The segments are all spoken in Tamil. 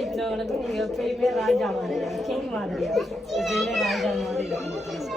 அனுப்பினவங்களுக்கு நீங்க எப்பயுமே ராஜா மாதிரி கிங் மாதிரி எப்பயுமே ராஜா மாதிரி இருக்கணும்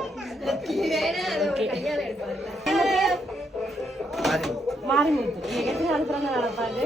மாரிமுத்து நீங்க எத்தனை நாள் பிறந்த நாள் பாரு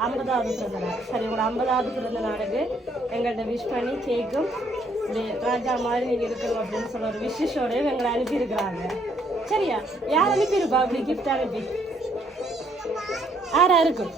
ஐம்பதாவது பிறந்த நாள் சரி உங்களோட ஐம்பதாவது பிறந்த நாளுக்கு எங்கள்கிட்ட விஷ் பண்ணி கேக்கும் ராஜா மாதிரி நீங்க இருக்கணும் அப்படின்னு சொல்ல ஒரு விஷஷோட எங்களை அனுப்பியிருக்கிறாங்க சரியா யார் அனுப்பியிருப்பா அப்படி கிஃப்ட் அனுப்பி ஆறா இருக்கும்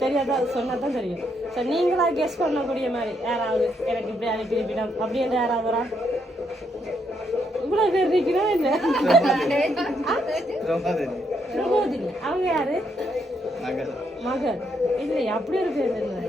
தெரியாதா. சொன்னா தெரியும் சரி நீங்களா கெஸ் பண்ணக்கூடிய மாதிரி யாராவது எனக்கு இப்படி அனுப்பி இருப்பிடம் அப்படின்னு யாராவது வரா? இவ்வளவு பேர் இல்லை ரொம்ப தெரியும் பிரபோதினி அவங்க யாரு? மகள் இல்லையா அப்படி ஒரு பேர் இல்லை.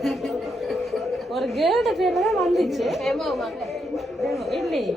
ஒரு கேர்ட பேர்ல தான் வந்துச்சு. இல்லையே.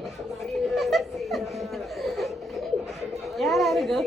யாரா இருக்கு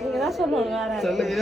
நீங்க தான் சொல்லணும் வேற யாரு? சொல்லுங்க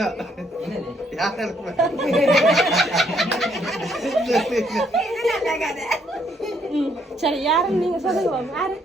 சரி யாருன்னு நீங்க சொல்லுங்க. யாரு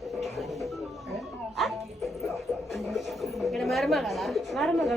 மருமகள்?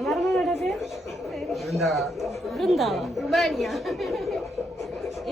மருமகளோட பேர்? பிருந்தாவா?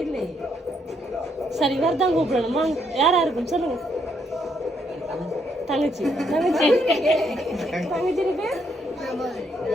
இல்லையே சரி வேறு தான் கூப்பிடணுமா? யாரா இருக்கும்? சொல்லுங்க. தங்கச்சி. தங்கச்சி. தங்கச்சி பேர்?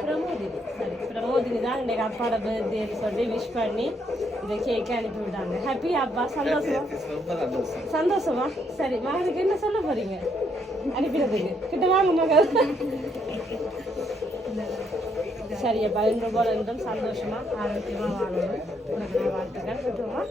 பிரமோதினி. சரி பிரமோதினி தான் இன்னைக்கு அப்பாவோட பர்த்டேன்னு சொல்லி விஷ் பண்ணி இந்த கேக்கை அனுப்பி விட்டாங்க. ஹாப்பி அப்பா. சந்தோஷமா? சந்தோஷம்? சந்தோஷமா சரி மகனுக்கு என்ன சொல்ல போறீங்க? அனுப்பினதுக்கு. கிட்ட வாங்க மகள். சரி அப்பா இன்று போல என்றும் சந்தோஷமா ஆரோக்கியமா வாழணும் உனக்கு நான் வாழ்த்துக்கள் விட்டுருமா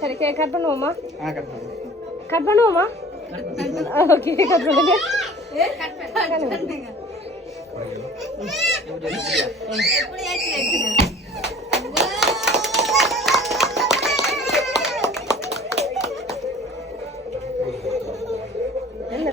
சரி கட் பண்ணுவோமா கட் பண்ணுவோமா ஓகே கட் பண்ணுங்க.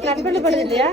கட் பண்ண படுது இல்லையா?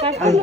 கட் பண்ண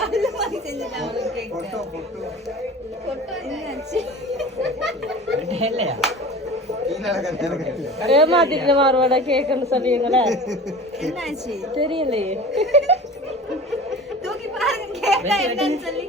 படுது வெட்டு வெட்டு என்ன இது வெட்டுப்படுது இல்லையா ஏமாத்திட்டு மாறுவாடா கேக்குன்னு சொல்லிங்களே தெரியலையே. தூக்கி பாருங்க கேட்டா என்னன்னு சொல்லி.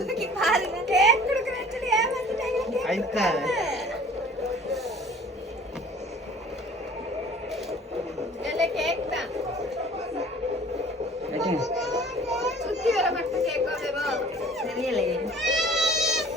தூக்கி பாருங்க. கேக் கொடுக்குறேன்னு சொல்லி ஏமாத்திட்டாங்க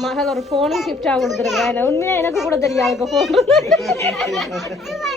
மகள் ஒரு ஃபோனும் கிஃப்டா கொடுத்துருக்கா என்ன உண்மையா எனக்கு கூட தெரியாது ஃபோன்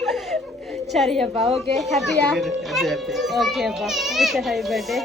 சரி அப்பா ஓகே ஹாப்பியா ஹாப்பி ஹாப்பி ஓகே அப்பா ஹாப்பி பர்த்டே